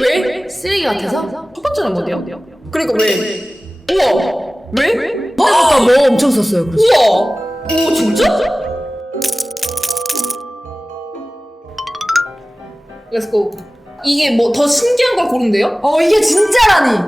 왜? 쓰레기 같아서? 첫 번째는 뭔데요? 그러니까 왜? 우와! 왜? 그때부터 뭐 엄청 썼어요. 그래서. 우와! 오 진짜? 렛츠고 이게 뭐 더 신기한 걸 고른대요? 어 이게 진짜라니.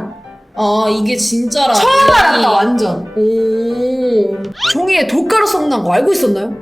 아 이게 진짜라 처음 알았다 완전. 오 종이에 돌가루 섞는 거 알고 있었나요?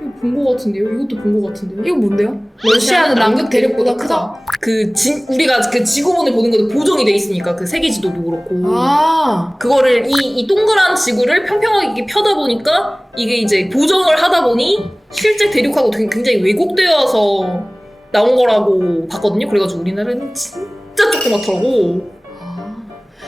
이거 본 거 같은데요? 이것도 본 거 같은데요? 이거 뭔데요? 러시아는 남극 대륙보다 크다. 그 진, 우리가 그 지구본을 보는 것도 보정이 돼 있으니까 그 세계 지도도 그렇고 아 그거를 이, 이 동그란 지구를 평평하게 이렇게 펴다 보니까 이게 이제 보정을 하다 보니 실제 대륙하고 되게 굉장히 왜곡되어서 나온 거라고 봤거든요. 그래가지고 우리나라는 진짜 조그맣더라고.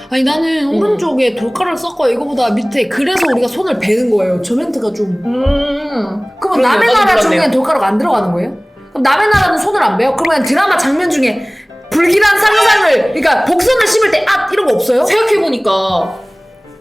아니 나는 음. 오른쪽에 돌가루를 섞어 이거보다 밑에 그래서 우리가 손을 베는 거예요. 저 멘트가 좀. 음. 그러면 그러네요. 남의 나도 나라 몰랐네요. 돌가루가 안 들어가는 거예요? 그럼 남의 나라는 손을 안 베요? 그러면 드라마 장면 중에 불길한 상상을 그러니까 복선을 심을 때아 이런 거 없어요? 생각해보니까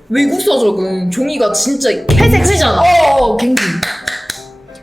외국 서적은 종이가 진짜 회색이잖아. 어, 갱지.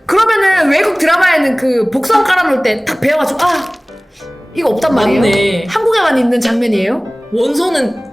그러면은 외국 드라마에는 그 복선 깔아놓을 때 딱 베어가지고 아 이거 없단 말이에요. 맞네. 한국에만 있는 장면이에요? 원서는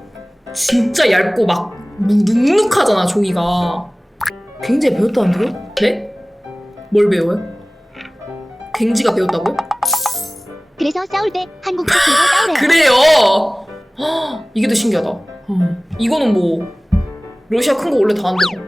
진짜 얇고 막 눅눅하잖아 종이가. 굉장히 배웠다는데요? 네? 뭘 배워요? 갱지가 배웠다고요? 그래서 싸울 때 한국도 들고 싸우래요. 그래요. 헉, 이게 더 신기하다. 어. 이거는 뭐 러시아 큰 거 원래 다안 되고.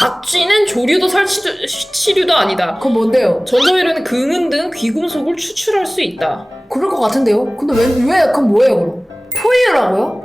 박쥐는 조류도 살치도 치류도 아니다. 그건 뭔데요? 전자회로는 금은 등 귀금속을 추출할 수 있다. 그럴 것 같은데요? 근데 왜, 왜, 그건 뭐예요, 그럼? 포유라고요?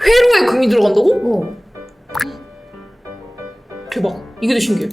회로에 금이 들어간다고? 어. 대박. 이게 더 신기해.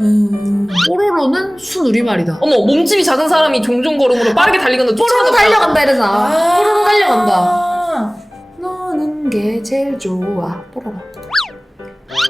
음. 뽀로로는 순우리말이다. 어머 몸집이 작은 사람이 종종 걸음으로 빠르게 달리건데 뽀로로 달려간다 이래서 아, 뽀로로 달려간다. 아. 노는 게 제일 좋아. 뽀로로.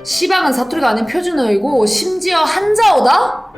시방은 사투리가 아닌 표준어이고 심지어 한자어다?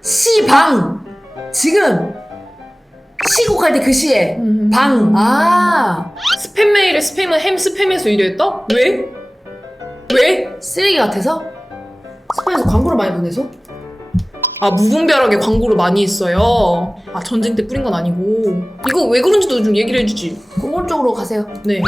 시방. 지금 시곡할 때 그 시에 음. 방. 아 스팸 메일에 스팸은 햄 스팸에서 일했다? 왜? 왜? 쓰레기 같아서? 스페인에서 광고를 많이 보내서? 아 무분별하게 광고를 많이 했어요. 아 전쟁 때 뿌린 건 아니고 이거 왜 그런지도 좀 얘기를 해주지. 공원 쪽으로 가세요. 네.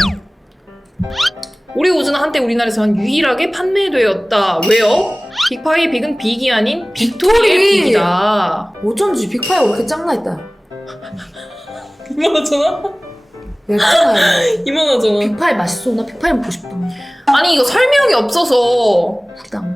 오레오즈는 한때 우리나라에서만 유일하게 판매되었다. 왜요? 빅파이의 빅은 빅이 아닌 빅토리의 빅토리! 빅이다. 어쩐지 빅파이가 왜 이렇게 짱나 했다. 이만하잖아? 얇잖아요. 이만하잖아. 빅파이 맛있어. 나 빅파이 먹고 싶다. 아니 이거 설명이 없어서 부담.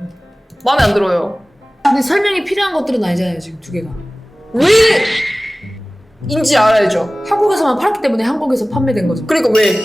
마음에 안 들어요. 근데 설명이 필요한 것들은 아니잖아요, 지금 두 개가. 왜? 인지 알아야죠. 한국에서만 팔았기 때문에 한국에서 판매된 거죠. 그러니까 왜?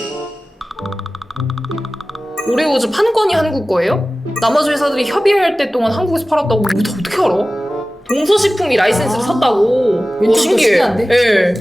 오레오즈 판권이 한국 거예요? 나머지 회사들이 협의할 때 동안 한국에서 팔았다고 뭐다 어떻게 알아? 동서식품이 라이센스를 아. 샀다고. 어, 왼쪽도 신기해. 신기한데? 예.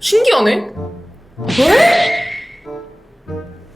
신기하네.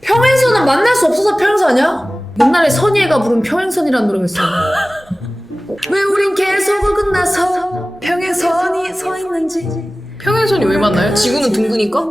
평행선은 만날 수 없어서 평행선이야? 옛날에 선희애가 부른 평행선이라는 노래가 있어요. 왜 우린 계속 어긋나서 평행선이 서 있는지 평행선이 왜 만나요? 지구는 둥그니까?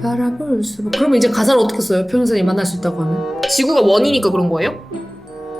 바라볼 수 그러면 이제 가사를 어떻게 써요? 평행선이 만날 수 있다고 하면 지구가 원이니까 그런 거예요?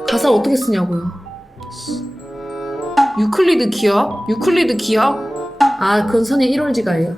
가사를 어떻게 쓰냐고요? 유클리드 기하? 유클리드 기하? 아 그건 선의 1월지가예요.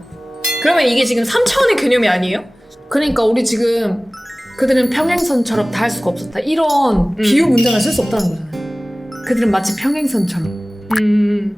그러면 이게 지금 3차원의 개념이 아니에요? 그러니까 우리 지금 그들은 평행선처럼 다 할 수가 없었다. 이런 비유 문장을 쓸 수 없다는 거잖아요. 그들은 마치 평행선처럼 음.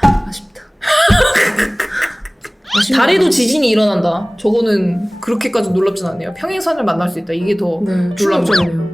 아쉽다. 아쉽네요. 달에도 지진이 일어난다. 저거는 그렇게까지 놀랍진 않네요. 평행선을 만날 수 있다. 이게 더 네, 충격적이네요.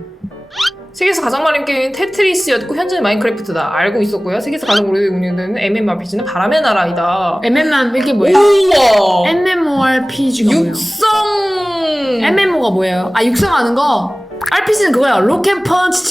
세계에서 가장 많은 게임은 테트리스였고 현재는 마인크래프트다. 알고 있었고요. 세계에서 가장 오래된 운영되는 MMORPG는 바람의 나라이다. MMO는 이게 뭐예요? 우와! MMORPG가 뭐예요? 육성! MMO가 뭐예요? 아 육성하는 거? RPG는 그거야. 로켓펀치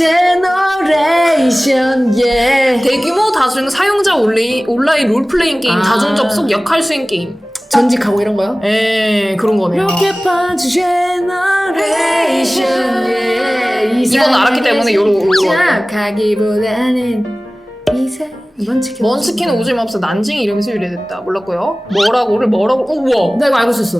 제너레이션 예. 대규모 다중 사용자 온라인, 온라인 롤플레잉 게임, 아. 다중 접속 역할 수행 게임. 전직하고 이런 거요? 에 그런 거네요. 로켓펀치 제너레이션 예. 이건 알았기 때문에 요로- 요로- 시작하기보다는 이세 먼치킨 먼스키는 우주에 없어 난징이 이름에서 유래됐다. 몰랐고요. 뭐라고를 뭐라고? 어, 우와! 나 이거 알고 있었어.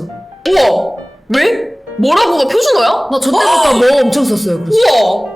우와! 왜? 뭐라고가 표준어야? 나저 때부터 뭐 엄청 썼어요. 그래서. 우와!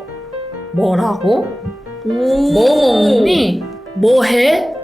뭐라고? 오. 뭐 먹니? 뭐 해?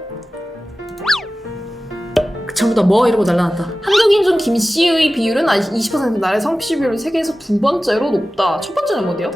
전부 다 뭐 이러고 날라갔다. 한국인종 김씨의 비율은 아직 20% 나라의 성피 비율은 세계에서 두 번째로 높다. 첫 번째는 뭔데요?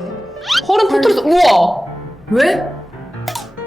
헐은 포털에서 우와 왜?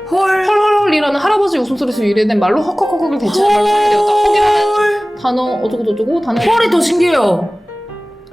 헐. 헐헐헐이라는 할아버지 웃음소리에서 유래된 말로 헉헉헉을 말로 사용되었다. 헐이라는 단어 어쩌고 저쩌고 단어 헐이 더 신기해요.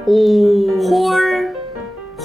오 헐.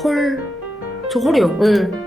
헐. 저 헐이요. 네.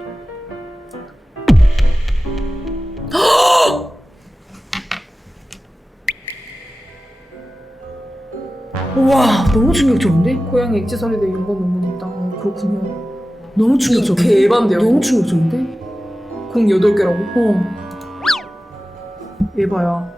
와, 너무 충격적인데? 고양이 액체설에 대해 연관 논문이 있다. 어, 그렇군요. 너무 충격적인데? 개반대요. 너무 충격적인데? 공 8개라고? 어. 예봐요.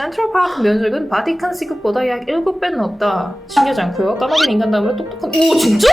센트럴파크 면적은 바티칸 시급보다 약 7배는 높다. 신기하지 않고요. 까마귀는 인간 다음으로 똑똑한... 오 진짜?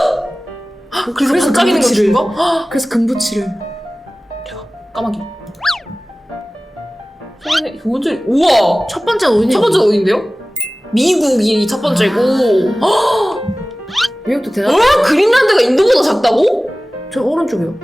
그래서 그래서 반짝이는 거 금붙이를- 준 거? 그래서 금붙이를. 까마귀. 선생님, 두 번째... 우와! 첫 번째 어디냐? 첫 번째 어딘데요? 미국이 첫 번째고 미국도 대단. 어? 그린란드가 인도보다 작다고? 저 오른쪽이요.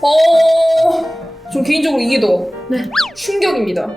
어... 전 개인적으로 이게 더 네. 충격입니다.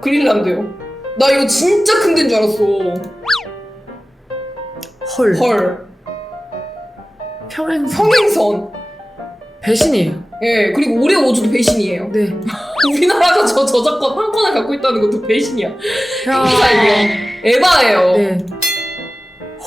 그린란드요. 나 이거 진짜 큰 데인 줄 알았어. 헐. 헐. 평행 성행선. 배신이에요. 예, 그리고 올해 오주도 배신이에요. 네. 우리나라가 저 저작권 한 건을 갖고 있다는 것도 배신이야. 야. 행사이에요. 에바예요. 네.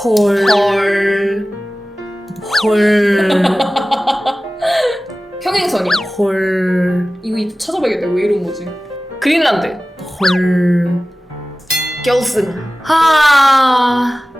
헐. 헐. 헐. 평행선이요. 헐. 이거 이따 찾아봐야겠다. 왜 이런 거지? 그린란드. 헐. 결승. 하.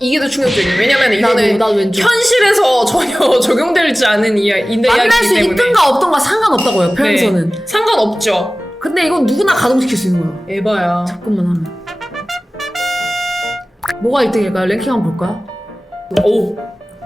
이게 더 충격적이에요. 왜냐면 나도 이거는 나도 왼쪽. 현실에서 전혀 적용되지 않은 이야, 인데 만날 수 이야기이기 때문에 네. 있든가 없던가 상관없다고요. 평행선은. 상관없죠. 근데 이건 누구나 가동시킬 수 있는 거야. 에바야. 접근만 하면. 뭐가 1등일까요? 랭킹 한번 볼까요? 오,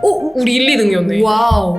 오, 우리 1, 2등이었네. 와우.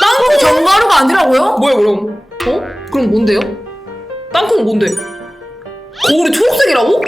땅콩 견과류가 아니라고요? 뭐야 그럼? 어? 그럼 뭔데요? 땅콩 뭔데? 거울이 초록색이라고?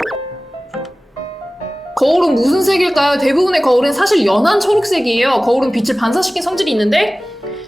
거울은 무슨 색일까요? 대부분의 거울은 사실 연한 초록색이에요. 거울은 빛을 반사시킨 성질이 있는데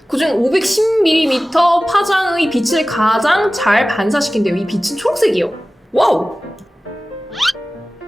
그중 510mm 파장의 빛을 가장 잘 반사시킨대요. 이 빛은 초록색이에요. 와우!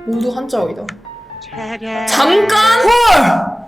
모두 한자어이다. 잠깐!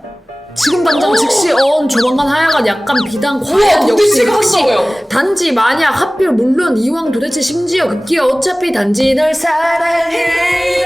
지금 당장 즉시 어언 조만간 하야간 약간 비단 과연 역시 역시 확실해요. 단지 만약 하필 물론 이왕 도대체 심지어 급기야 어차피 단지 널 사랑해